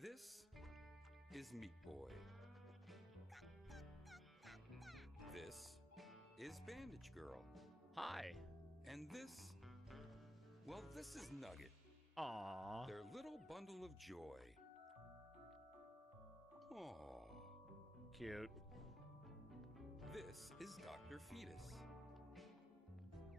This is Meat Boy. This is Bandage Girl. Hi. And this, well, this is Nugget, Aw. their little bundle of joy. Aww. Cute. This is Dr. Fetus.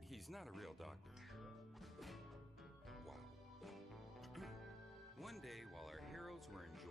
He's not a real doctor. Wow. One day, while our were enjoying.